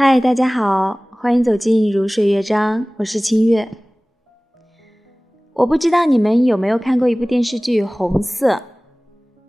嗨，大家好，欢迎走进如水乐章，我是清月。我不知道你们有没有看过一部电视剧《红色》，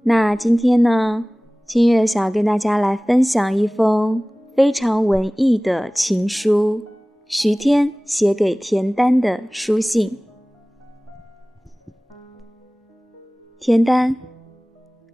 那今天呢，清月想要跟大家来分享一封非常文艺的情书，徐天写给田丹的书信。田丹，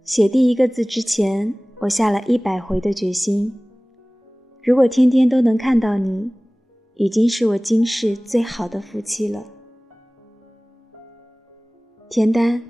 写第一个字之前，我下了一百回的决心。如果天天都能看到你，已经是我今世最好的福气了。田丹，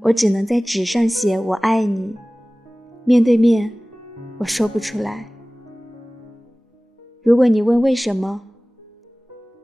我只能在纸上写我爱你，面对面我说不出来。如果你问为什么，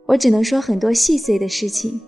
我只能说很多细碎的事情。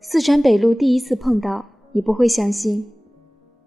四川北路第一次碰到你不会相信，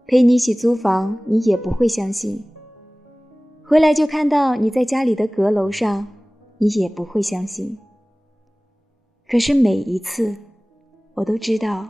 陪你一起租房你也不会相信。回来就看到你在家里的阁楼上，你也不会相信。可是每一次，我都知道，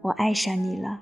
我爱上你了。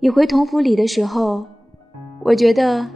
你回同福里的时候，我觉得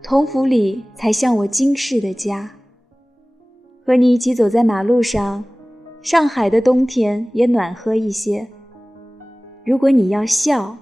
同福里才像我今世的家。和你一起走在马路上，上海的冬天也暖和一些。如果你要笑，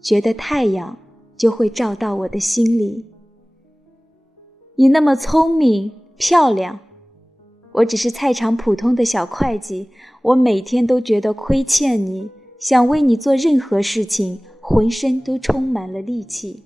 觉得太阳。就会照到我的心里。你那么聪明漂亮，我只是菜场普通的小会计，我每天都觉得亏欠你，想为你做任何事情，浑身都充满了力气。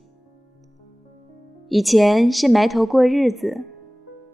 以前是埋头过日子，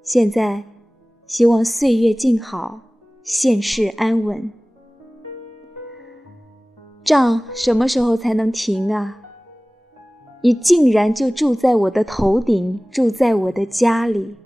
现在希望岁月静好，现世安稳。账什么时候才能停啊？你竟然就住在我的头顶，住在我的家里。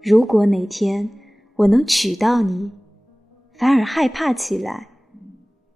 如果哪天我能娶到你，反而害怕起来，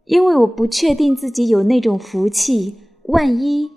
因为我不确定自己有那种福气。万一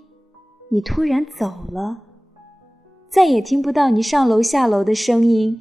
你突然走了，再也听不到你上楼下楼的声音，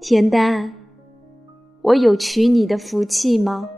田丹，我有娶你的福气吗？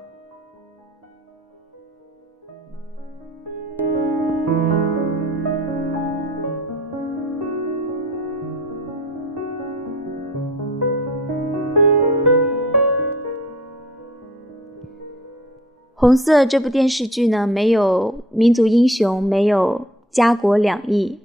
红色这部电视剧呢，没有民族英雄，没有家国两义，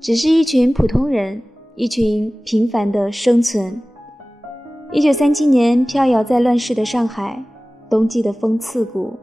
只是一群普通人，一群平凡的生存。一九三七年，飘摇在乱世的上海，冬季的风刺骨，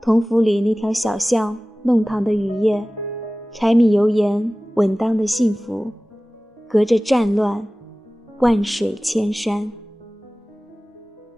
同福里那条小巷，弄堂的雨夜，柴米油盐，稳当的幸福，隔着战乱，万水千山。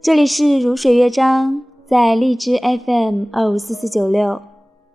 这里是如水乐章。在荔枝 FM 二五四四九六，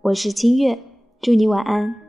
我是清月，祝你晚安。